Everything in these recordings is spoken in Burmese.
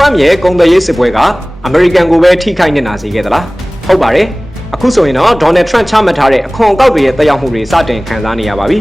Trump ရဲ့ကုန်သွယ်ရေးစစ်ပွဲကအမေရိကန်ကိုပဲထိခိုက်နေတာစေခဲ့သလားဟုတ်ပါတယ်အခုဆိုရင်တော့ Donald Trump ချမှတ်ထားတဲ့အခွန်အကောက်တွေရဲ့တက်ရောက်မှုတွေစတင်ခံစားနေရပါပြီ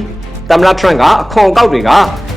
သမ္မတ Trump ကအခွန်အကောက်တွေက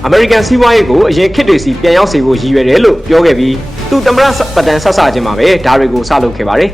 အမေရိကန်စီးပွားရေးကိုအရင်ခေတ်တွေစီပြန်ရောက်စေဖို့ရည်ရွယ်တယ်လို့ပြောခဲ့ပြီးသူသမ္မတပတ်တန်းဆက်ဆချင်းမှာပဲဒါတွေကိုစလုပ်ခဲ့ပါတယ်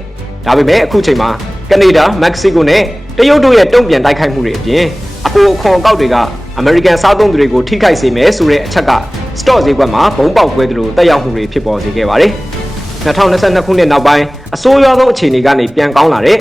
ဒါပေမဲ့အခုချိန်မှာကနေဒါမက္ကဆီကိုနဲ့တရုတ်တို့ရဲ့တုံ့ပြန်တိုက်ခိုက်မှုတွေအပြင် အပိုအခွန်အကောက်တွေကအမေရိကန်စားသုံးသူတွေကိုထိခိုက်စေမယ်ဆိုတဲ့အချက်က stock ဈေးကွက်မှာဘုံပေါက်ကွဲသလိုတက်ရောက်မှုတွေဖြစ်ပေါ်စေခဲ့ပါတယ်။2022ခုနှစ်နောက်ပိုင်းအဆိုးရွားဆုံးအခြေအနေကနေပြန်ကောင်းလာတဲ့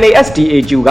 NASDAQ က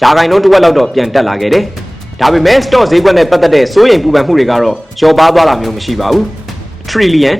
ယာဂိုင်နှုန်းတစ်ဝက်လောက်တော့ပြန်တက်လာခဲ့တယ်။ဒါပေမဲ့ stock ဈေးကွက်နဲ့ပတ်သက်တဲ့စိုးရိမ်ပူပန်မှုတွေကတော့လျော့ပါသွားတာမျိုးမရှိပါဘူး။ trillion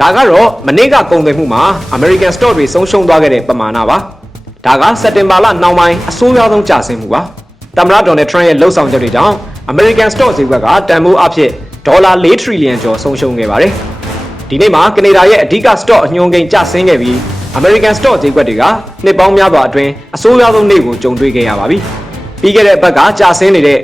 ဒါကတော့မနေ့ကကုန်သွယ်မှုမှာ American stock တွေဆုံးရှုံးသွားခဲ့တဲ့ပမာဏပါ။ဒါကစက်တင်ဘာလနှောင်းပိုင်းအဆိုးရွားဆုံးကျဆင်းမှုပါ။ သမ္မတဒေါ်နယ်ထရန့်ရဲ့လှုပ်ဆောင်ချက်တွေကြောင့် American stock ဈေးကွက်ကတန်ဖိုးအဖြစ်ဒေါ်လာ4 trillion ကျော်ဆုံးရှုံးခဲ့ပါတယ်။ဒီနေ့မှာကနေဒါရဲ့အဓိက stock အညွှန်းကိန်းကျဆင်းခဲ့ပြီး American stock ဈေးကွက်တွေကနှစ်ပေါင်းများစွာအတွင်းအဆိုးရွားဆုံးနေ့ကိုကြုံတွေ့ခဲ့ရပါပြီ။ပြီးခဲ့တဲ့ဘက်ကကျဆင်းနေတဲ့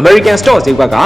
American stock ဈေးကွက်က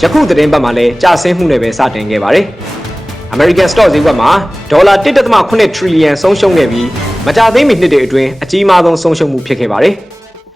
ယခုသတင်းပတ်မှာလည်းကျဆင်းမှုနဲ့ပဲစတင်ခဲ့ပါတယ်။ American stock ဈေးကွက်မှာဒေါ်လာ1.8 trillion ဆုံးရှုံးခဲ့ပြီးမကြသေးမီနှစ်တွေအတွင်းအကြီးမားဆုံးဆုံးရှုံးမှုဖြစ်ခဲ့ပါတယ်။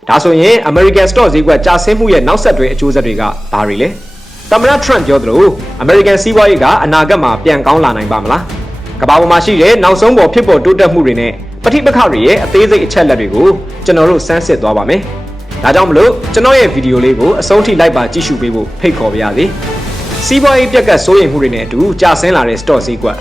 ဒါဆိုရင် American stock ဈေးကွက်ကျဆင်းမှုရဲ့နောက်ဆက်တွဲအကျိုးဆက်တွေကဘာတွေလဲ။သမ္မတ Trump ပြောသလို American စီးပွားရေးကအနာဂတ်မှာပြန်ကောင်းလာနိုင်ပါမလား။ကမ္ဘာပေါ်မှာရှိတဲ့နောက်ဆုံးပေါ်ဖြစ်ပေါ်တိုးတက်မှုတွေနဲ့ပဋိပက္ခတွေရဲ့အသေးစိတ်အချက်လက်တွေကိုကျွန်တော်တို့စမ်းစစ်သွားပါမယ်။ဒါကြောင့်မလို့ကျွန်တော်ရဲ့ဗီဒီယိုလေးကိုအဆုံးထိလိုက်ပါကြည့်ရှုပေးဖို့ဖိတ်ခေါ်ပါရစေ။စီးပွားရေးပြက်ကတ်စိုးရိမ်မှုတွေနဲ့အတူကျဆင်းလာတဲ့ stock ဈေးကွက်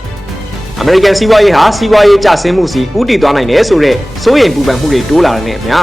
အမေရိကန်စီးပွားရေးဟာစီးပွားရေးကျဆင်းမှုစီဥတီသွားနိုင်တယ်ဆိုတော့စိုးရိမ်ပူပန်မှုတွေတိုးလာတဲ့အမျှ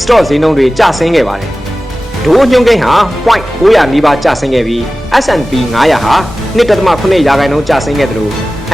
stock ဈေးနှုန်းတွေကျဆင်းခဲ့ပါတယ်။ဒိုးညွှန်းကိန်းဟာ point 900နီးပါးကျဆင်းခဲ့ပြီး S&P 900ဟာ1.8ရာခိုင်နှုန်းကျဆင်းခဲ့တယ်လို့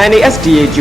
NASDAQ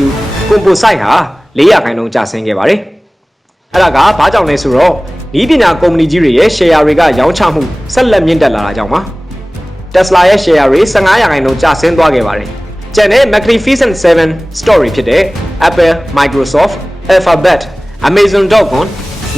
Composite ဟာ4ရာခိုင်နှုန်းကျဆင်းခဲ့ပါတယ်။အဲ့ဒါကဘာကြောင့်လဲဆိုတော့ဤပညာကုမ္ပဏီကြီးတွေရဲ့ share တွေကရောင်းချမှုဆက်လက်မြင့်တက်လာတာကြောင့်ပါ။ Tesla ရဲ့ share တွေ15ရာခိုင်နှုန်းကျဆင်းသွားခဲ့ပါတယ်။ကျန်တဲ့ Magnificent 7 story ဖြစ်တဲ့ Apple, Microsoft, Alphabet, Amazon.com,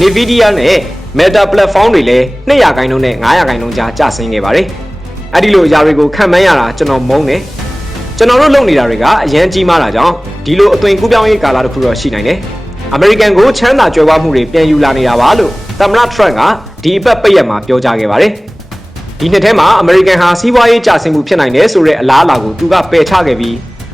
Nvidia နဲ့ Meta platform တွေလည်း200ခိုင်နှုန်းနဲ့900ခိုင်နှုန်းကြားကျဆင်းခဲ့ပါတယ်။အဲ့ဒီလိုအရာတွေကိုခံမှန်းရတာကျွန်တော်မုန်းတယ်။ကျွန်တော်တို့လုပ်နေတာတွေကအရန်ကြီးမားတာကြောင့်ဒီလိုအသွင်ကူးပြောင်းရေးကာလတစ်ခုတော့ရှိနိုင်တယ်။ American ကိုချမ်းသာကြွယ်ဝမှုတွေပြန်ယူလာနေတာပါလို့သမ္မတ Trump ကဒီအပတ်ပိတ်ရက်မှာပြောကြားခဲ့ပါတယ်။ဒီနှစ်ထဲမှာ American ဟာစီးပွားရေးကျဆင်းမှုဖြစ်နိုင်တယ်ဆိုတဲ့အလားအလာကိုသူကပယ်ချခဲ့ပြီး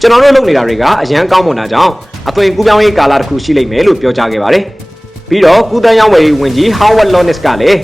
ကျွန်တော်တို့လုပ်နေတာတွေကအရန်ကောင်းမွန်တာကြောင့်အသွင်ကူးပြောင်းရေးကာလတစ်ခုရှိလိမ့်မယ်လို့ပြောကြားခဲ့ပါတယ်။ ပြီးတော့ကုသန်းရောင်းဝယ်ရေးဝန်ကြီး Howard Lutnick ကလည်း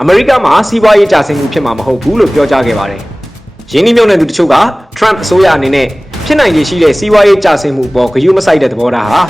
အမေရိကမှာစီးပွားရေးကျဆင်းမှုဖြစ်မှာမဟုတ်ဘူးလို့ပြောကြားခဲ့ပါတယ်။ရင်းနှီးမြှုပ်နှံသူတချို့က Trump အစိုးရအနေနဲ့ဖြစ်နိုင်ခြေရှိတဲ့စီးပွားရေးကျဆင်းမှုပေါ်ဂရုမစိုက်တဲ့သဘောထားဟာ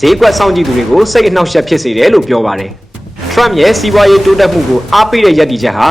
ဈေးကွက်စောင့်ကြည့်သူတွေကိုစိတ်အနှောက်အယှက်ဖြစ်စေတယ်လို့ပြောပါတယ်။ Trump ရဲ့စီးပွားရေးတိုးတက်မှုကိုအားပေးတဲ့ရည်တည်ချက်ဟာ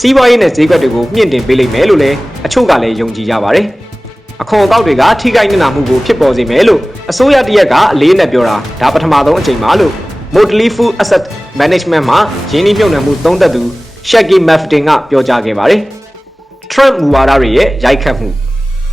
စီးပွားရေးနဲ့ဈေးကွက်တွေကိုမြင့်တင်ပေးလိမ့်မယ်လို့လည်းအချို့ကလည်းယုံကြည်ကြပါတယ်။အခွန်အကောက်တွေကထိခိုက်နစ်နာမှုကိုဖြစ်ပေါ်စေမယ်လို့အစိုးရတရက်က အလေးနဲ့ပြောတာဒါပထမဆုံးအချိန်ပါလို့ Motley Food Asset Management မှာရင်းနှီးမြှုပ်နှံမှုသုံးသက်သူ Shaggy Maftin ကပြောကြားခဲ့ပါတယ်။ Trump မူဝါဒတွေရဲ့ရိုက်ခတ်မှု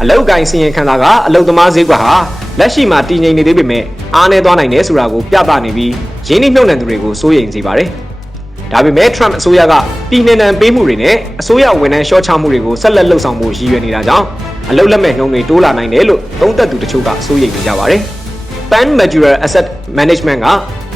အလောက်ကိုင်းစီရင်ခံတာကအလုသမားဈေးကွက်ဟာလက်ရှိမှာတည်ငြိမ်နေသေးပေမဲ့အားနည်းသွားနိုင်တယ်ဆိုတာကိုပြသနေပြီးရင်းနှီးမြှုပ်နှံသူတွေကိုစိုးရိမ်စေပါတယ်။ဒါပေမဲ့ Trump အစိုးရကပြည်နှင်နှံပေးမှုတွေနဲ့အစိုးရဝန်ထမ်းရှော့ချမှုတွေကိုဆက်လက်လှုပ်ဆောင်ဖို့ရည်ရွယ်နေတာကြောင့်အလုလက်မဲ့နှုန်းတွေတိုးလာနိုင်တယ်လို့သုံးသပ်သူတချို့ကစိုးရိမ်နေကြပါတယ်။ Pan Major Asset Management က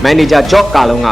Manager Job ကာလုံးက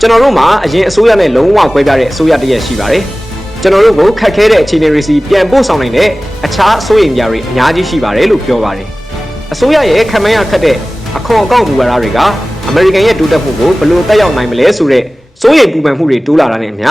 ကျွန်တော်တို့မှာအရင်အစိုးရနဲ့လုံးဝကွဲပြားတဲ့အစိုးရတရက်ရှိပါတယ်။ကျွန်တော်တို့ကိုခက်ခဲတဲ့အခြေအနေတွေစီပြန်ပို့ဆောင်နိုင်တဲ့အခြားအစိုးရများတွေအများကြီးရှိပါတယ်လို့ပြောပါတယ်။အစိုးရရဲ့ခံမှန်းရခက်တဲ့အခွန်အကောင့်မူဝါဒတွေကအမေရိကန်ရဲ့တိုးတက်မှုကိုဘယ်လိုတက်ရောက်နိုင်မလဲဆိုတဲ့စိုးရိမ်ပူပန်မှုတွေတိုးလာတာနဲ့အမျှ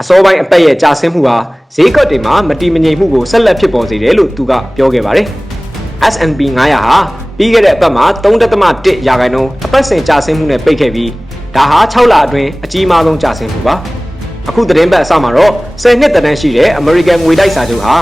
အစောပိုင်းအသက်ရဲ့ကြာဆင်းမှုဟာဈေးကွက်တွေမှာမတည်မငြိမ်မှုကိုဆက်လက်ဖြစ်ပေါ်စေတယ်လို့သူကပြောခဲ့ပါတယ်။ S&P 900ဟာ ပြီးခဲ့တဲ့အပတ်မှာ3.1ရာခိုင်နှုန်းအပတ်စဉ်ကြာဆင်းမှုနဲ့ပိတ်ခဲ့ပြီးဒါဟာ6လအတွင်းအကြီးမားဆုံးကြာဆင်းမှုပါ။အခုသတင်းပတ်အစမှာတော့10နှစ်တန်းရှိတဲ့အမေရိကန်ငွေတိုက်စာချုပ်ဟာ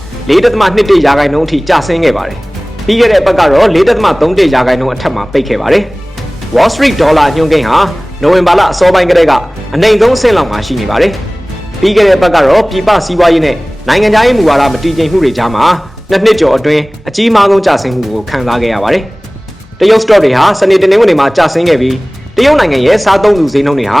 4.21ရာခိုင်နှုန်းအထိကျဆင်းခဲ့ပါတယ်။ပြီးခဲ့တဲ့အပတ်ကတော့4.31ရာခိုင်နှုန်းအထက်မှာပိတ်ခဲ့ပါတယ်။ Wall Street Dollar ညွှန်းကိန်းဟာနိုဝင်ဘာလအစောပိုင်းကတည်းကအနိုင်ဆုံးအဆင့်လောက်မှာရှိနေပါတယ်။ပြီးခဲ့တဲ့ဘက်ကတော့ပြည်ပစီးပွားရေးနဲ့နိုင်ငံခြားရေးမူဝါဒမတည်ငြိမ်မှုတွေကြားမှာ နှစ်နှစ်ကျော်အတွင်းအကြီးမားဆုံးကျဆင်းမှုကိုခံစားခဲ့ရပါတယ်။တရုတ် stock တွေဟာစနေတနင်္ဂနွေမှာကျဆင်းခဲ့ပြီးတရုတ်နိုင်ငံရဲ့စားသုံးသူဈေးနှုန်းတွေဟာ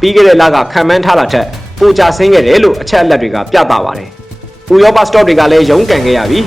ပြီးခဲ့တဲ့လကခံမှန်းထားတာထက်ပိုကျဆင်းခဲ့တယ်လို့အချက်အလက်တွေကပြသပါတယ်။ဥရောပ stock တွေကလည်းရုန်းကန်ခဲ့ရပြီး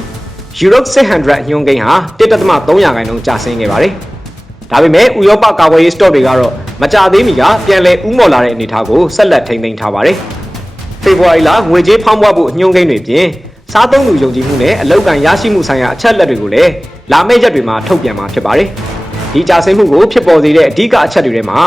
Europe 600ညွှန်းကိန်းဟာ1.3ရာခိုင်နှုန်းကျဆင်းခဲ့ပါတယ်။ဒါပေမဲ့ဥရောပကာကွယ်ရေး stock တွေကတော့မကြသေးမီကပြန်လည်ဥမော်လာတဲ့အနေအထားကိုဆက်လက်ထိန်းသိမ်းထားပါတယ်။ဖေဖော်ဝါရီလငွေကြေးဖောင်းပွားဖို့ညှို့ကိန်းတွေပြင် စားသုံးသူယုံကြည်မှုနဲ့အလောက်ကန်ရရှိမှုဆိုင်ရာအချက်အလက်တွေကိုလည်းလာမယ့်ရက်တွေမှာထုတ်ပြန်မှာဖြစ်ပါတယ်။ဒီကြဆင်းမှုကိုဖြစ်ပေါ်စေတဲ့အဓိကအချက်တွေထဲမှာ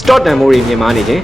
stock တန်ဖိုးတွေမြင့်မားနေခြင်း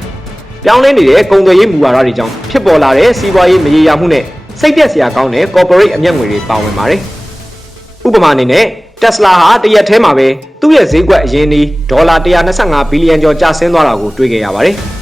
ပြောင်းလဲနေတဲ့ကုန်သွယ်ရေးမူဝါဒတွေကြောင့်ဖြစ်ပေါ်လာတဲ့စီးပွားရေးမရေရာမှုနဲ့စိတ်ပြက်စရာကောင်းတဲ့ corporate အမျက်ငွေတွေပါဝင်ပါတယ်။ဥပမာအနေနဲ့ Tesla ဟာတရက်ထဲမှာပဲသူ့ရဲ့ဈေးကွက်အရင်းအနှီးဒေါ်လာ125ဘီလီယံကျော်ကျဆင်းသွားတာကိုတွေ့ခဲ့ရပါတယ်။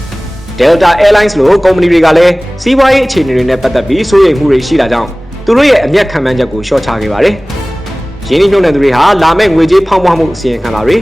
Delta Airlines လိုကုမ္ပဏီတွေကလည်းစီးပွားရေးအခြေအနေတွေနဲ့ပတ်သက်ပြီးစိုးရိမ်မှုတွေရှိတာကြောင့်သူတို့ရဲ့အမျက်ခံမှန်းချက်ကိုရှော့ချခဲ့ပါတယ်။ရင်းနှီးမြှုပ်နှံသူတွေဟာလာမယ့်ငွေကြေးဖောင်းပွားမှုအစီရင်ခံစာတွေ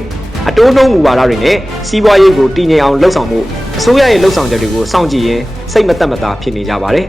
အတိုးနှုန်းမူဝါဒတွေနဲ့စီးပွားရေးကိုတည်ငြိမ်အောင်လှုပ်ဆောင်မှုအစိုးရရဲ့လှုပ်ဆောင်ချက်တွေကိုစောင့်ကြည့်ရင်းစိတ်မသက်မသာဖြစ်နေကြပါတယ်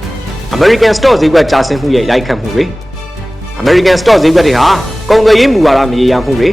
။ American Stock ဈေးကွက်ကျဆင်းမှုရဲ့ရိုက်ခတ်မှုတွေ American Stock ဈေးကွက်တွေဟာကုန်သွယ်ရေးမူဝါဒမရေရာမှုတွေ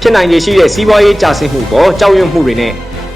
ဖြစ်နိုင်ခြေရှိတဲ့စီးပွားရေးကျဆင်းမှုပေါ်ကြောက်ရွံ့မှုတွေနဲ့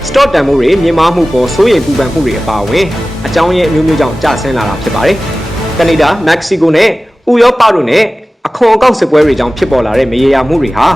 stock တန်ဖိုးတွေမြင့်မားမှုပေါ်စိုးရိမ်ပူပန်မှုတွေအပါအဝင်အကြောင်းရင်းအမျိုးမျိုးကြောင့်ကျဆင်းလာတာဖြစ်ပါတယ်။ကနေဒါ၊မက္ကဆီကိုနဲ့ဥရောပတို့နဲ့အခွန်အကောက်စစ်ပွဲတွေကြောင့်ဖြစ်ပေါ်လာတဲ့မရေရာမှုတွေဟာ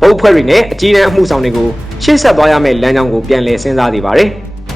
ဘုတ်ဖွဲ့တွေနဲ့အကြီးတန်းအမှုဆောင်တွေကိုရှေ့ဆက်သွားရမယ့်လမ်းကြောင်းကိုပြန်လည်စဉ်းစားနေပါတယ်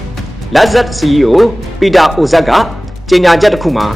။ Lazard CEO ပီတာအိုဇက်ကကြေညာချက်တစ်ခုမှာ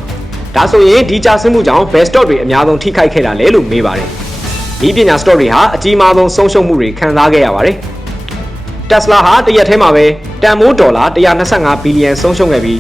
ဒါဆိုရင်ဒီကျဆင်းမှုကြောင့် best stock တွေအများဆုံးထိခိုက်ခဲ့တာလေလို့မေးပါတယ်။ဒီပညာ stock တွေဟာအကြီးမားဆုံးဆုံးရှုံးမှုတွေခံစားခဲ့ရပါတယ်။ Tesla ဟာတရက်ထဲမှာပဲတန်မိုးဒေါ်လာ125ဘီလီယံဆုံးရှုံးခဲ့ပြီး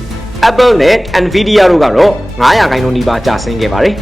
Apple နဲ့ Nvidia တို့ကတော့900ခိုင်နှုန်းနီးပါးကျဆင်းခဲ့ပါတယ်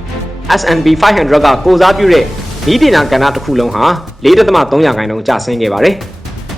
။ S&P 500ကကိုစားပြုတဲ့ဤပညာကဏ္ဍတစ်ခုလုံးဟာ4.300ခိုင်နှုန်းကျဆင်းခဲ့ပါတယ်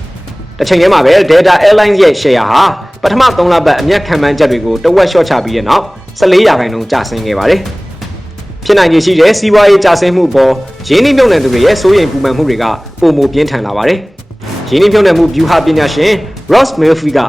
။တစ်ချိန်တည်းမှာပဲ Delta Airlines ရဲ့ share ဟာပထမ3လပတ်အမျက်ခံမှန်းချက်တွေကိုတဝက်လျှော့ချပြီးတဲ့နောက်14ရာခိုင်နှုန်းကျဆင်းခဲ့ပါတယ်။ဖြစ်နိုင်ခြေရှိတဲ့စီးပွားရေးကျဆင်းမှုပေါ်ရင်းနှီးမြှုပ်နှံသူတွေရဲ့စိုးရိမ်ပူပန်မှုတွေကပုံမပြင်းထန်လာပါတယ်။ ရင်းနှီးမြှုပ်နှံမှု view ဟာပညာရှင် Ross Murphy က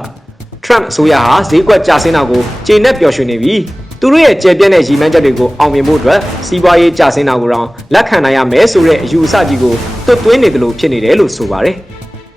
Trump အစိုးရဟာဈေးကွက်ကျဆင်းတာကိုကျေနပ်ပျော်ရွှင်နေပြီးသူတို့ရဲ့ကျေပြန့်တဲ့ရည်မှန်းချက်တွေကိုအောင်မြင်ဖို့အတွက်စီးပွားရေးကျဆင်းတာကိုတောင်လက်ခံနိုင်ရမယ်ဆိုတဲ့အယူအဆကြီးကိုတွတ်သွင်းနေတယ်လို့ဖြစ်နေတယ်လို့ဆိုပါတယ်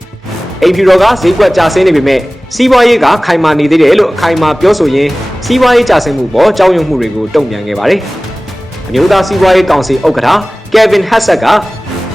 ။အိမ်ဖြူတော်ကဈေးကွက်ကျဆင်းနေပေမဲ့စီးပွားရေးကခိုင်မာနေသေးတယ်လို့အခိုင်အမာပြောဆိုရင်းစီးပွားရေးကျဆင်းမှုပေါ်ကြောက်ရွံ့မှုတွေကိုတုံ့ပြန်ခဲ့ပါတယ်။အမျိုးသားစီးပွားရေးကောင်စီဥက္ကဋ္ဌ Kevin Hassett က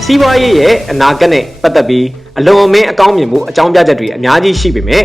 စီးပွားရေးရဲ့အနာဂတ်နဲ့ပတ်သက်ပြီး အလွန်အမင်းအကောင်းမြင်မှုအကြောင်းပြချက်တွေအများကြီးရှိပေမဲ့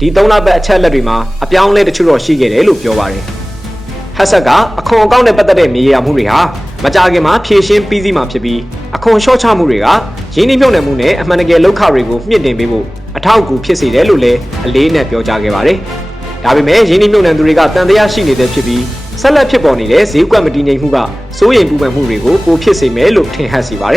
ဒီသုံးလပတ်အချက်လက်တွေမှာအပြောင်းအလဲတချို့တော့ရှိခဲ့တယ်လို့ပြောပါတယ်။ဟက်ဆက်ကအခွန်အကောင့်နဲ့ပတ်သက်တဲ့မြေယာမှုတွေဟာမကြခင်မှာဖြည့်ရှင်းပြီးစီးမှာဖြစ်ပြီးအခွန်လျှော့ချမှုတွေကရင်းနှီးမြှုပ်နှံမှုနဲ့အမှန်တကယ်လောက်ခတွေကိုမြင့်တင်ပေးဖို့အထောက်အကူဖြစ်စေတယ်လို့လည်းအလေးနဲ့ပြောကြားခဲ့ပါတယ်။ဒါပေမဲ့ရင်းနှီးမြှုပ်နှံသူတွေကတန်တရားရှိနေတဲ့ဖြစ်ပြီးဆက်လက်ဖြစ်ပေါ်နေတဲ့ဈေးကွက်မတည်ငြိမ်မှုကစိုးရိမ်ပူပန်မှုတွေကိုပိုဖြစ်စေမယ်လို့ထင်ဟပ်စေပါတ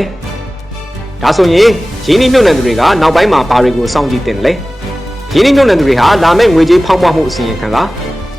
ယ်။ ဒါဆိုရင်ရင်းနှီးမြှုပ်နှံသူတွေကနောက်ပိုင်းမှာဘာတွေကိုစောင့်ကြည့်တင်လဲ။ရင်းနှီးမြှုပ်နှံသူတွေဟာလာမယ့်ငွေကြေးဖောင်းပွားမှုအစီရင်ခံစာ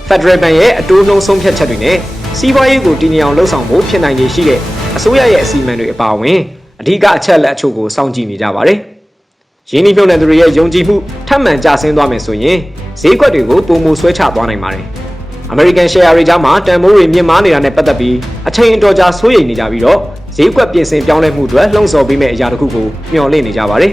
Federal Bank ရဲ့အတိုးနှုန်းဆုံးဖြတ်ချက်တွေနဲ့စီးပွားရေးကိုတည်ငြိမ်အောင်လှုပ်ဆောင်ဖို့ဖြစ်နိုင်ခြေရှိတဲ့အစိုးရရဲ့အစီအမံတွေအပါအဝင်အဓိကအချက်အလက်အချို့ကိုစောင့်ကြည့်နေကြပါတယ်။ရင်းနှီးမြှုပ်နှံသူတွေရဲ့ယုံကြည်မှုထပ်မံကျဆင်းသွားမယ်ဆိုရင်ဈေးကွက်တွေကိုပုံမဆွဲချသွားနိုင်ပါတယ်။ American share တွေကြားမှာတန်ဖိုးတွေမြင့်မားနေတာနဲ့ပတ်သက်ပြီးအချိန်အတော်ကြာစိုးရိမ်နေကြပြီးတော့ ဈေးကွက်ပြင်ဆင်ပြောင်းလဲမှုတွေလှုံ့ဆော်ပေးမဲ့အရာတစ်ခုကိုမျှော်လင့်နေကြပါတယ်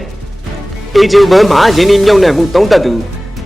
။ AJ Bell မှာရင်းနှီးမြှုပ်နှံမှုသုံးသက်သူ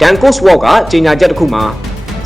Dan Coswalk ကကြေညာချက်တစ်ခုမှာ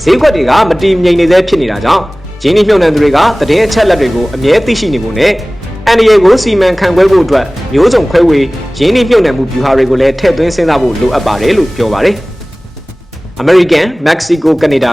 ဈေးကွက်တွေကမတည်ငြိမ်နေသေးဖြစ်နေတာကြောင့်ရင်းနှီးမြှုပ်နှံသူတွေကသတင်းအချက်အလက်တွေကိုအမြဲသိရှိနေဖို့နဲ့ NDA ကိုစီမံခန့်ခွဲဖို့အတွက်မျိုးစုံခွဲဝေရင်းနှီးမြှုပ်နှံမှု view ဟာတွေကိုလည်းထည့်သွင်းစဉ်းစားဖို့လိုအပ်ပါတယ်လို့ပြောပါတယ်။ American, Mexico, Canada,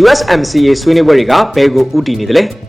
USMCA ဆွေးနွေးပွဲတွေကဘယ်ကိုဥတည်နေသလဲ။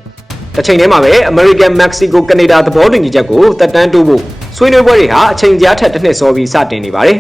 တစ်ချိန်တည်းမှာပဲ American, Mexico, Canada သဘောတူညီချက်ကိုတက်တန်းတိုးဖို့ဆွေးနွေးပွဲတွေဟာအချိန်ကြာထက်တစ်နှစ်စောပြီးစတင်နေပါတယ်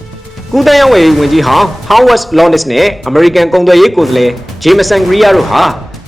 ။ကူးတန်းရောင်းဝယ်ရေးဝန်ကြီးဟောင်း Howard Lawrence နဲ့ American ကုန်သွယ်ရေးကိုယ်စားလှယ် Jameson Greer တို့ဟာ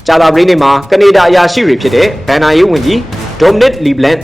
ကြာသပတေးနေ့မှာကနေဒါအရာရှိတွေဖြစ်တဲ့ဘန်နာရေးဝန်ကြီး Dominic Leblanc,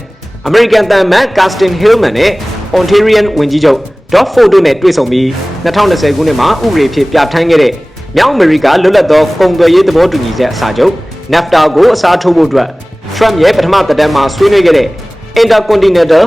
American တန်မန် Justin Hillman နဲ့ Ontarian ဝန်ကြီးချုပ် Doug Ford တို့နဲ့တွေ့ဆုံပြီး2020ခုနှစ်မှာဥပဒေဖြစ်ပြဋ္ဌာန်းခဲ့တဲ့မြောက်အမေရိကလွတ်လပ်သောကုန်သွယ်ရေးသဘောတူညီချက်အစာချုပ် NAFTA ကိုအစားထိုးဖို့အတွက် Trump ရဲ့ပထမသက်တမ်းမှာဆွေးနွေးခဲ့တဲ့ Intercontinental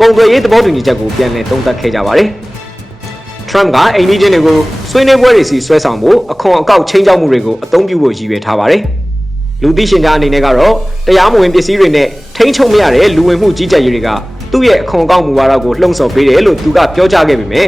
ကုန်သွယ်ရေးသဘောတူညီချက်ကိုပြန်လည်သုံးသပ်ခဲ့ကြပါတယ်။ Trump ကအိန္ဒိချင်းတွေကိုဆွေးနွေးပွဲတွေစီဆွဲဆောင်ဖို့အခွန်အကောက်ချင်းချောက်မှုတွေကိုအသုံးပြုဖို့ရည်ရွယ်ထားပါတယ်။လူသိရှင်ကြားအနေနဲ့ကတော့တရားမဝင်ပစ္စည်းတွေနဲ့ထိန်းချုပ်မရတဲ့လူဝင်မှုကြီးကြပ်ရေးတွေကသူ့ရဲ့အခွန်အကောက်မူဝါဒကိုလှုံ့ဆော်ပေးတယ်လို့သူကပြောကြားခဲ့ပေမဲ့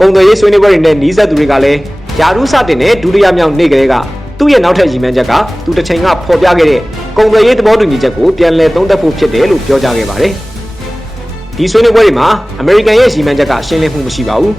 ကုန်သွယ်ရေးဆွေးနွေးပွဲတွေနဲ့နှီးစပ်သူတွေကလည်းယာရုစတင်တဲ့ဒုတိယမြောက်နေ့ကလေးက သူ့ရဲ့နောက်ထပ်ရည်မှန်းချက်ကသူတစ်ချိန်ကဖော်ပြခဲ့တဲ့ကုန်သွယ်ရေးသဘောတူညီချက်ကိုပြန်လည်သုံးသပ်ဖို့ဖြစ်တယ်လို့ပြောကြားခဲ့ပါတယ်။ဒီဆွေးနွေးပွဲတွေမှာအမေရိကန်ရဲ့ရည်မှန်းချက်ကရှင်းလင်းမှုမရှိပါဘူး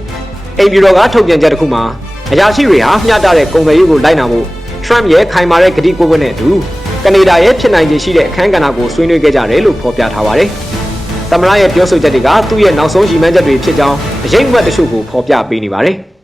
အိမ်ဖြူတော်ကထုတ်ပြန်ချက်တစ်ခုမှာအရာရှိတွေဟာမျှတတဲ့ကုန်သွယ်ရေးကိုလိုက်နာဖို့ Trump ရဲ့ခိုင်မာတဲ့ကတိကဝတ်နဲ့အတူကနေဒါရဲ့ဖြစ်နိုင်ခြေရှိတဲ့အခန်းကဏ္ဍကိုဆွေးနွေးခဲ့ကြတယ်လို့ဖော်ပြထားပါတယ်။သမ္မတရဲ့ပြောဆိုချက်တွေကသူ့ရဲ့နောက်ဆုံးရည်မှန်းချက်တွေဖြစ်ကြောင်းအရေးမွက်တချို့ကိုဖော်ပြပေးနေပါတယ်။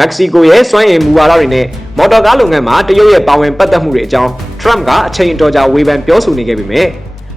မက္ကဆီကိုရဲ့စွမ်းအင်မူဝါဒတွေနဲ့မော်တော်ကားလုပ်ငန်းမှာတရုတ်ရဲ့ပါဝင်ပတ်သက်မှုတွေအကြောင်း Trump ကအချိန်အတော်ကြာဝေဖန်ပြောဆိုနေခဲ့ပေမဲ့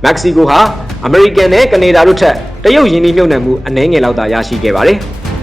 မက္ကဆီကိုဟာအမေရိကန်နဲ့ကနေဒါတို့ထက်တရုတ်ယင်းနှိမ့်မြုပ်နှံမှုအနည်းငယ်လောက်သာရရှိခဲ့ပါတယ်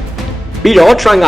။ပြီးတော့ Trump က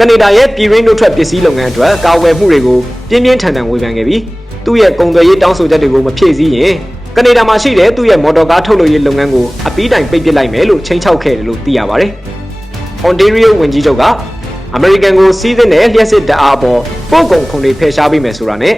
ကနေဒါရဲ့ပြည်ရင်းတို့ထွက်ပစ္စည်းလုပ်ငန်းအတွက်ကာဝယ်မှုတွေကိုပြင်းပြင်းထန်ထန်ဝေဖန်ခဲ့ပြီးသူ့ရဲ့ကုန်သွယ်ရေးတောင်းဆိုချက်တွေကိုမဖြည့်ဆည်းရင်ကနေဒါမှာရှိတဲ့သူ့ရဲ့မော်တော်ကားထုတ်လုပ်ရေးလုပ်ငန်းကိုအပီးတိုင်ပိတ်ပစ်လိုက်မယ်လို့ချိန်ချောက်ခဲ့တယ်လို့သိရပါတယ်။ Ontario ဝန်ကြီးချုပ်က အမေရိကန်ကိုစီးသင်းတဲ့လျှက်စစ်တအားပေါ်ပို့ကုန်ခွန်တွေဖယ်ရှားပေးမယ်ဆိုတာနဲ့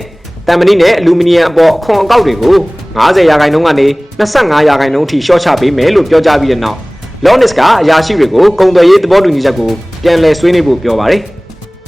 တမ်မဏိနဲ့အလူမီနီယံအပေါ်အခွန်အကောက်တွေကို90ရာခိုင်နှုန်းကနေ25ရာခိုင်နှုန်းအထိလျှော့ချပေးမယ်လို့ပြောကြားပြီးတဲ့နောက် Lonis ကအရာရှိတွေကိုကုန်သွယ်ရေးသဘောတူညီချက်ကိုပြန်လည်ဆွေးနွေးဖို့ပြောပါတယ်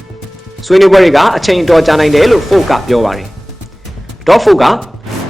။ဆွေးနွေးပွဲတွေကအချိန်တော်ကြာနိုင်တယ်လို့ Ford ကပြောပါတယ်။ Dot Ford က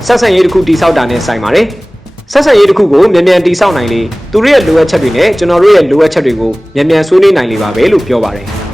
ဆက်ဆံရေးတစ်ခုတိစောက်တာနဲ့ဆိုင်ပါတယ်။ဆက်ဆံရေးတစ်ခုကိုမြန်မြန်တိစောက်နိုင်လေသူတို့ရဲ့လိုအပ်ချက်တွေနဲ့ကျွန်တော်တို့ရဲ့လိုအပ်ချက်တွေကိုမြန်မြန်ဆွေးနွေးနိုင်လေပါပဲလို့ပြောပါတယ်။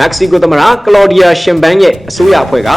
မက္ကဆီကိုသမ္မတကလော်ဒီယာရှင်ဘန်ရဲ့အစိုးရအဖွဲ့က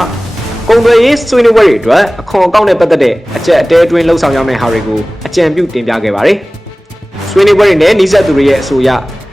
ကုန်သွယ်ရေးဆွေးနွေးပွဲတွေအတွက်အခွန်အကောက်နဲ့ပတ်သက်တဲ့အကြက်အတဲအတွင်းလှုပ်ဆောင်ရမယ့်ဟာတွေကိုအကြံပြုတင်ပြခဲ့ပါတယ်။ဆွေးနွေးပွဲတွေနဲ့နှိစက်သူတွေရဲ့အဆိုအရ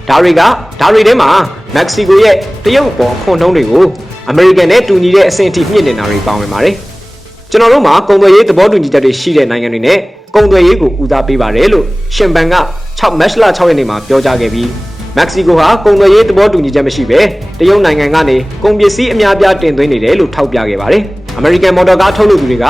ဒါတွေကဒါတွေထဲမှာမက္ကဆီကိုရဲ့တရုတ်ပေါ်ခွန်ထုံးတွေကိုအမေရိကန်နဲ့တူညီတဲ့အဆင့်အထိမြင့်တင်တာတွေပါဝင်ပါတယ်။ကျွန်တော်တို့မှာကုန်သွယ်ရေးသဘောတူညီချက်တွေရှိတဲ့နိုင်ငံတွေနဲ့ကုန်သွယ်ရေးကိုဦးစားပေးပါတယ်လို့ရှင်ဘန်က6မတ်လ6ရက်နေ့မှာပြောကြားခဲ့ပြီး မက္ကဆီကိုဟာကုန်သွယ်ရေးသဘောတူညီချက်မရှိဘဲတရုတ်နိုင်ငံကနေကုန်ပစ္စည်းအများပြားတင်သွင်းနေတယ်လို့ထောက်ပြခဲ့ပါတယ်။ American Motor ကားထုတ်လုပ်သူတွေက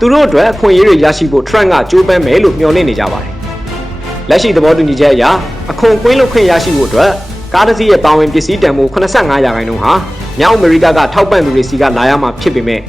သူတို့အတွက်အခွင့်အရေးတွေရရှိဖို့ Trump ကကြိုးပမ်းမယ်လို့မျှော်လင့်နေကြပါတယ်။လက်ရှိသဘောတူညီချက်အရအခွန်ကွင်းလို့ခွင့်ရရှိဖို့အတွက်ကားတစ်စီးရဲ့ပါဝင်ပစ္စည်းတန်ဖိုး85ရာခိုင်နှုန်းဟာမြောက်အမေရိကကထောက်ပံ့သူတွေစီကလာရမှာဖြစ်ပေမဲ့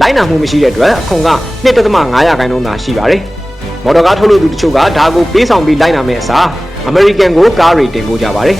လိုက်နာမှုမရှိတဲ့အတွက်အခွန်က1.5ရာခိုင်နှုန်းသာရှိပါတယ်။မော်တော်ကားထုတ်လုပ်သူတချို့ကဒါကိုပေးဆောင်ပြီးလိုက်နာမဲ့အစား အမေရိကန်ကိုကားတွေတင်ပို့ကြပါတယ်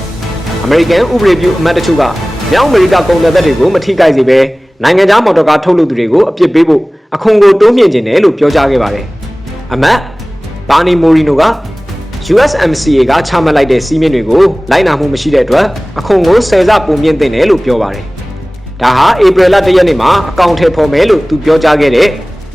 ။အမေရိကန်ဥပဒေပြုအမတ်တချို့ကမြောက်အမေရိကကုန်သွယ်သက်တွေကိုမထိခိုက်စေဘဲနိုင်ငံခြားမော်တော်ကားထုတ်လုပ်သူတွေကိုအပြစ်ပေးဖို့အခွန်ကိုတိုးမြှင့်ခြင်းတယ်လို့ပြောကြားခဲ့ပါတယ်။အမတ်ဘာနီမိုရီနိုက USMCA ကချမှတ်လိုက်တဲ့စီးမြင့်တွေကိုလိုက်နာမှုမရှိတဲ့အတွက်အခွန်ကိုဆယ်ဆပုံမြင့်တင်တယ်လို့ပြောပါတယ်။ဒါဟာဧပြီလ၁ရက်နေ့မှာအကောင့်ထဲပေါ်မယ်လို့သူပြောကြားခဲ့တဲ့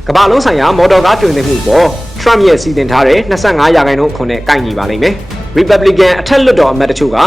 ကမ္ဘာလုံးဆိုင်ရာမော်တော်ကားတွင်တင်မှုပေါ် Trump ရဲ့စီတင်ထားတဲ့25ရာခိုင်နှုန်းအခွန်နဲ့ကိုက်ညီပါလိမ့်မယ်။ Republican အထက်လွှတ်တော်အမတ်တချို့က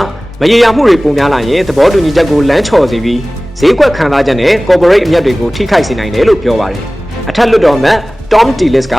မရေရာမှုတွေပုံများလာရင်သဘောတူညီချက်ကိုလမ်းချော်စေပြီးဈေးကွက်ခံစားချက်နဲ့ corporate အမြတ်တွေကိုထိခိုက်စေနိုင်တယ်လို့ပြောပါတယ်။အထက်လွှတ်တော်အမတ် Tom Tillis က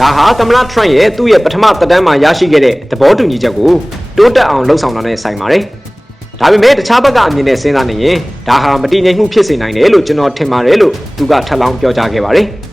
ဒါဟာသမ္မတ Trump ရဲ့သူ့ရဲ့ပထမသက်တမ်းမှာရရှိခဲ့တဲ့သဘောတူညီချက်ကိုတိုးတက်အောင်လှုံ့ဆော်တာနဲ့ဆိုင်ပါတယ်။ဒါပေမဲ့တခြားဘက်ကအမြင်နဲ့စဉ်းစားနေရင်ဒါဟာမတည်ငြိမ်မှုဖြစ်စေနိုင်တယ်လို့ကျွန်တော်ထင်ပါတယ်လို့သူကထပ်လောင်းပြောကြားခဲ့ပါတယ်။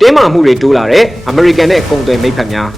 တင်းမာမှုတွေတိုးလာတဲ့အမေရိကန်နဲ့ကုန်သွယ်မိတ်ဖက်များ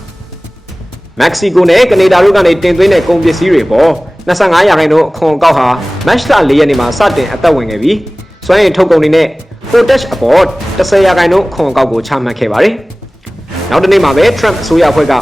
မက္ကဆီကိုနဲ့ကနေဒါတို့ကနေတင်သွင်းတဲ့ကုန်ပစ္စည်းတွေပေါ်25ရာခိုင်နှုန်းအခွန်အကောက်ဟာမတ်လ4ရက်နေ့မှာစတင်အသက်ဝင်ခဲ့ပြီးစွမ်းရည်ထုတ်ကုန်တွေနဲ့ potash အပေါ်10ရာခိုင်နှုန်းအခွန်အကောက်ကိုချမှတ်ခဲ့ပါတယ်။နောက်တစ်နေ့မှာပဲ Trump အစိုးရအဖွဲ့က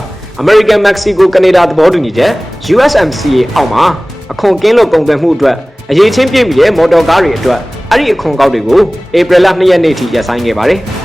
American Mexico Canada သဘောတူညီချက် USMCA အောက်မှာအခွန်ကင်းလွတ်ကုန်သွယ်မှုအတွက်အရေးချင်းပြည့်မီတဲ့မော်တော်ကားတွေအတွက်အဲ့ဒီအခွန်ကောက်တွေကိုဧပြီလ2ရက်နေ့ထိရပ်ဆိုင်းခဲ့ပါတယ်။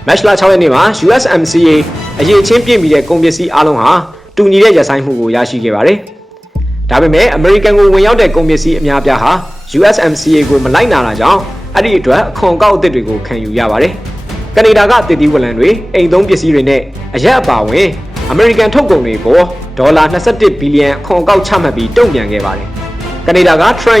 မတ်လ6ရက်နေ့မှာ USMCA အရေးချင်းပြည့်မီတဲ့ကုန်ပစ္စည်းအလုံးဟာတူညီတဲ့ရပ်ဆိုင်းမှုကိုရရှိခဲ့ပါတယ်။ဒါပေမဲ့ American ကိုဝင်ရောက်တဲ့ကုန်ပစ္စည်းအများပြားဟာ USMCA ကိုမလိုက်နာတာကြောင့်အဲ့ဒီအတွက်အခွန်ကောက်အသစ်တွေကိုခံယူရပါတယ်။ကနေဒါကတည်တည်ဝလံတွေအိမ်သုံးပစ္စည်းတွေနဲ့အရက်အပါဝင် American ထုတ်ကုန်တွေပေါ်ဒေါ်လာ21ဘီလီယံအခွန်ကောက်ချမှတ်ပြီးတုံ့ပြန်ခဲ့ပါတယ်။ကနေဒါက Trump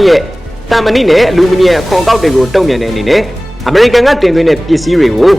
ရဲ့တန်မဏိနဲ့အလူမီနီယံအခွန်ကောက်တွေကိုတုံ့ပြန်တဲ့အနေနဲ့ American ကတင်သွင်းတဲ့ပစ္စည်းတွေကို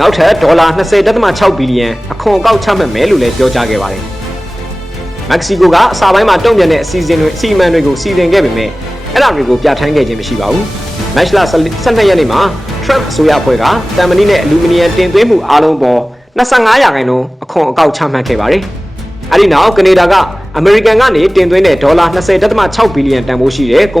နောက်ထပ်ဒေါ်လာ20.6ဘီလီယံအခွန်အကောက်ချမှတ်မယ်လို့လည်းပြောကြားခဲ့ပါတယ်။မက္ကဆီကိုကအစာပိုင်းမှာတုံ့ပြန်တဲ့အစီအစဉ်တွေအစီအမံတွေကိုစီစဉ်ခဲ့ပေမဲ့အဲ့ဒါတွေကိုပြဋ္ဌာန်းခဲ့ခြင်းမရှိပါဘူး။မတ်လ12ရက်နေ့မှာ Trump အစိုးရအဖွဲ့ကတန်မဏိနဲ့အလူမီနီယံတင်သွင်းမှုအားလုံးပေါ်25ရာခိုင်နှုန်းအခွန်အကောက်ချမှတ်ခဲ့ပါတယ်။အဲဒီနောက်ကနေဒါကအမေရိကန်ကနေတင်သွင်းတဲ့ဒေါ်လာ20.6ဘီလီယံတန်ဖိုးရှိတဲ့ကု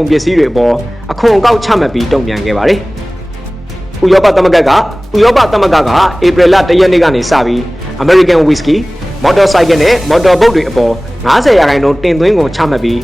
န်ပစ္စည်းတွေအပေါ်အခွန်အကောက်ချမှတ်ပြီးတုံ့ပြန်ခဲ့ပါတယ်။ ဥရောပသမဂ္ဂကဥရောပသမဂ္ဂကဧပြီလ၁ရက်နေ့ကနေစပြီး American Whiskey မော်တော်ဆိုင်ကယ်နဲ့မော်တော်ဘုတ်တွေအပေါ်90ရာခိုင်နှုန်းတင်သွင်းကုန်ချမှတ်ပြီး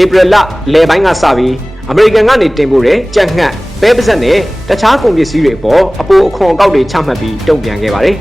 ဧပြီလလယ်ပိုင်းကစပြီး American ကနေတင်ပို့တဲ့ကြက်ငှက်ပဲပါစက်နဲ့တခြားကုန်ပစ္စည်းတွေအပေါ်အပိုအခွန်အကောက်တွေချမှတ်ပြီးတုံ့ပြန်ခဲ့ပါတယ်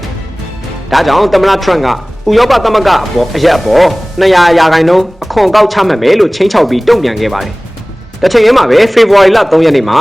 ။ဒါကြောင့်သမ္မတ Trump ကဥဥရောပသမဂ္ဂအပေါ်အရက်အပေါ်200ရာခိုင်နှုန်းအခွန်ကောက်ချမှတ်မယ်လို့ချင်းချောက်ပြီးတုံ့ပြန်ခဲ့ပါတယ်။တစ်ချိန်တည်းမှာပဲဖေဖော်ဝါရီလ3ရက်နေ့မှာ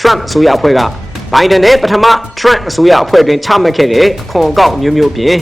Trump အစိုးရအဖွဲ့က Biden နဲ့ပထမ Trump အစိုးရအဖွဲ့တွင်ချမှတ်ခဲ့တဲ့အခွန်အကောက်မျိုးမျိုးပြင်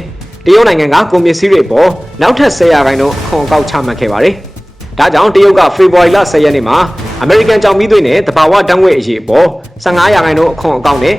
တရုတ်နိုင်ငံကကုန်ပစ္စည်းတွေပေါ်နောက်ထပ်10ရာခိုင်နှုန်းအခွန်အကောက်ချမှတ်ခဲ့ပါတယ်။ဒါကြောင့်တရုတ်ကဖေဖော်ဝါရီလ10ရက်နေ့မှာအမေရိကန်ကြောင်မီးသွေးနဲ့တဘာဝတန်းဝဲအရေးအပေါ်15ရာခိုင်နှုန်းအခွန်အကောက်နဲ့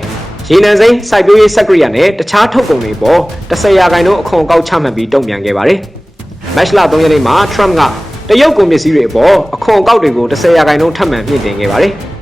ရေနံစိမ်းစိုက်ပျိုးရေးစက်ကရိယာနဲ့တခြားထုတ်ကုန်တွေပေါ်10ရာခိုင်နှုန်းအခွန်အကောက်ချမှတ်ပြီးတုံ့ပြန်ခဲ့ပါတယ်။မတ်လ3ရက်နေ့မှာ Trump ကတရုတ်ကုန်ပစ္စည်းတွေအပေါ်အခွန်အကောက်တွေကို10ရာခိုင်နှုန်းထပ်မံမြင့်တင်ခဲ့ပါတယ်။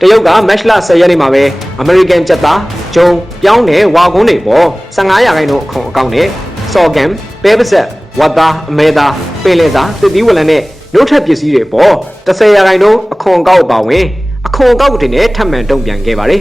တရုတ်ကမတ်လ10ရက်နေ့မှာပဲအမေရိကန်ကြက်သားဂျုံပြောင်းနဲ့ဝါကုန်းတွေပေါ်15ရာခိုင်နှုန်းအခွန်အကောက်နဲ့စော်ကမ်ပဲပစက်ဝတ်သားအမဲသားပင်လယ်သားတစ်သီးဝလံနဲ့နှုတ်ထက်ပစ္စည်းတွေပေါ်10ရာခိုင်နှုန်းအခွန်အကောက်ပါဝင်အခွန်အကောက်တွေနဲ့ထပ်မံတုံ့ပြန်ခဲ့ပါတယ်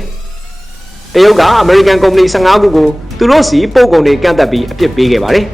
။တရုတ်ကအမေရိကန်ကုမ္ပဏီ15ခုကိုသူတို့စီပို့ကုန်တွေကန့်သက်ပြီးအပြစ်ပေးခဲ့ပါတယ်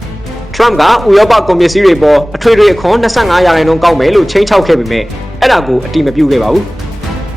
။ Trump ကဥရောပကွန်ပစ္စည်းတွေပေါ်အထွေထွေအခွန်25ရာခိုင်နှုန်းကောက်မယ်လို့ချိန်ချောက်ခဲ့ပေမဲ့အဲ့ဒါကိုအတိမပြုခဲ့ပါဘူး။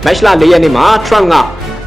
မတ်လ၄ရက်နေ့မှာ Trump က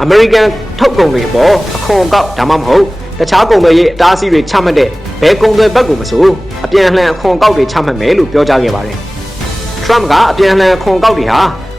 အမေရိကန်ထုတ်ကုန်တွေပေါ်အခွန်အကောက်ဒါမှမဟုတ်တခြားကုန်တွေရဲ့အတားအဆီးတွေချမှတ်တဲ့ဘယ်ကုန်တွေဘက်ကိုမဆိုအပြန်အလှန်အခွန်အကောက်တွေချမှတ်မယ်လို့ပြောကြားခဲ့ပါတယ်။ Trump ကအပြန်အလှန်အခွန်အကောက်တွေဟာ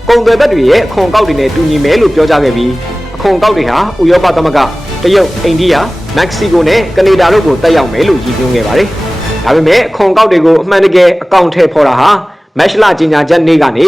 ကုန်သွယ်ဘက်တွေရဲ့အခွန်အကောက်တွေနဲ့တူညီမယ်လို့ပြောကြားခဲ့ပြီးအခွန်အကောက်တွေဟာဥရောပသမဂ္ဂတရုတ်အိန္ဒိယမက္ကဆီကိုနဲ့ကနေဒါတို့ကိုတက်ရောက်မယ်လို့ရည်ညွှန်းခဲ့ပါတယ်။ဒါပေမဲ့အခွန်အကောက်တွေကိုအမှန်တကယ်အကောင့်ထဲပေါ်တာဟာမက်ရှလကြီးညာချက်နေ့ကနေ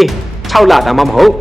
6လဒါမှမဟုတ်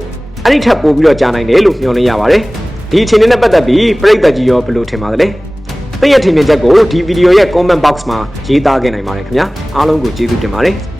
အဲ့ဒီထက်ပိုပြီးတော့ကြာနိုင်တယ်လို့မျှော်လင့်ရပါတယ်။ဒီအခြေအနေနဲ့ပတ်သက်ပြီးပြည်သက်ကြီးရောဘယ်လိုထင်ပါသလဲ။သိရထင်မြင်ချက်ကိုဒီဗီဒီယိုရဲ့ comment box မှာရေးသားခဲ့နိုင်ပါတယ်ခင်ဗျာ။အားလုံးကိုကျေးဇူးတင်ပါတယ်။